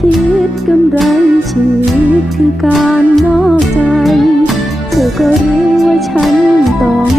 คิดกำไรชีวิตคือการนอกใจ เธอก็รู้ว่าฉันต้อง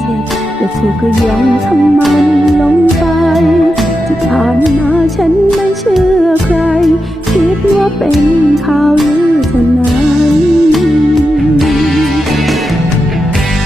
เจ็บ แต่เธอก็ยังทำมันลงไปที่ผ่านมาฉันไม่เชื่อใคร คิดว่าเป็นข่าวลือเท่านั้น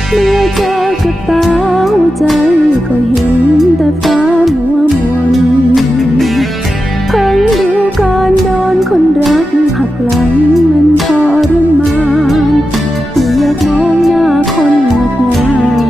เมื่อเจอกับตาหัวใจก็เห็น หลังมันทรมานไม่อยากมองหน้าคนหนักงาน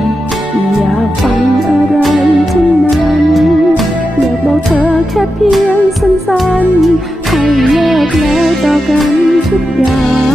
ไม่อยากฟังอะไรทั้งนั้นอยากบอกเธอแค่เพียงสั้นๆให้เลิกแล้วต่อกันทุกอย่าง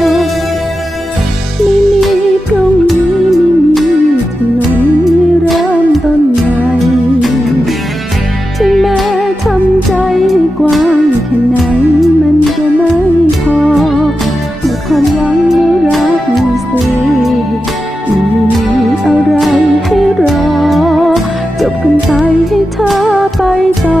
ให้เธอไปต่อ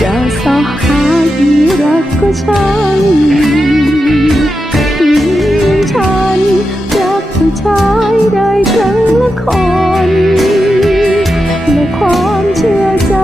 จะสอหาที่รักก็ช่างฉันรักผู้ชายได้ครั้งละคนและความเชื่อใจ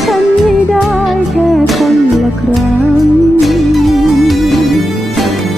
ฉันไม่ได้แค่คนละครั้ง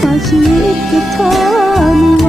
ฝากชีวิตกับเธอไม่ไหว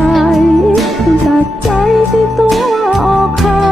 ต้นตัดใจที่ตัวออกห่าง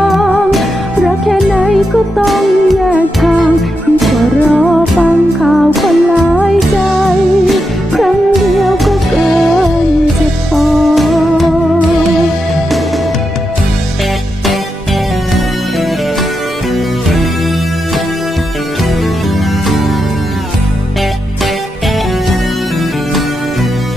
ก็ต้องแยกทาง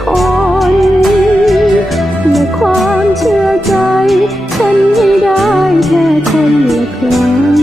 ครั้งละคนความเชื่อใจ ฉันไม่ได้แค่คนละครั้ง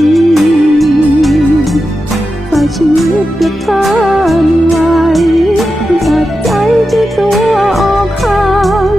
ฝ่าชีวิตกับเธอไม่ไหวตัดใจที่ตัวออกห่าง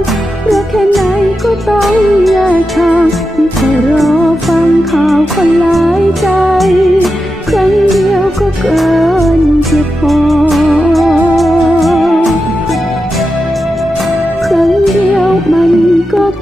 รักแค่ไหนก็ต้องแยกทางที่เธอรอฟังข่าวคนหลา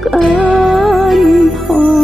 กันพอ